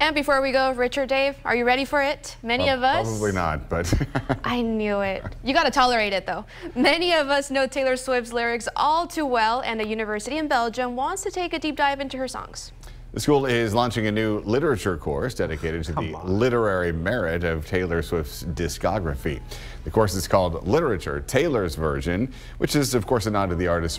And before we go, Richard, Dave, are you ready for it? Many of us. Probably not, but. I knew it. You got to tolerate it, though. Many of us know Taylor Swift's lyrics all too well, and a university in Belgium wants to take a deep dive into her songs. The school is launching a new literature course dedicated to Come the on. literary merit of Taylor Swift's discography. The course is called Literature, Taylor's Version, which is, of course, a nod to the artist's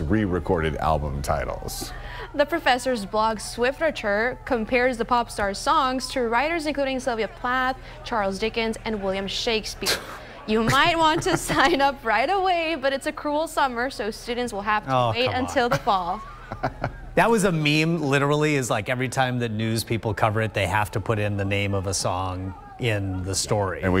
re-recorded album titles. The professor's blog Swifterature compares the pop star's songs to writers including Sylvia Plath, Charles Dickens, and William Shakespeare. You might want to sign up right away, but it's a cruel summer, so students will have to oh, wait until the fall. That was a meme, literally, is like every time that news people cover it, they have to put in the name of a song in the story. And we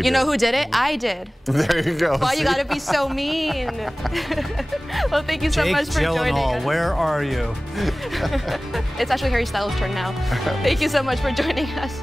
you did. know who did it? I did. There you go. Why you gotta be so mean? well, thank you so Jake much for Gyllenhaal, joining us. where are you? it's actually Harry Styles' turn now. thank you so much for joining us.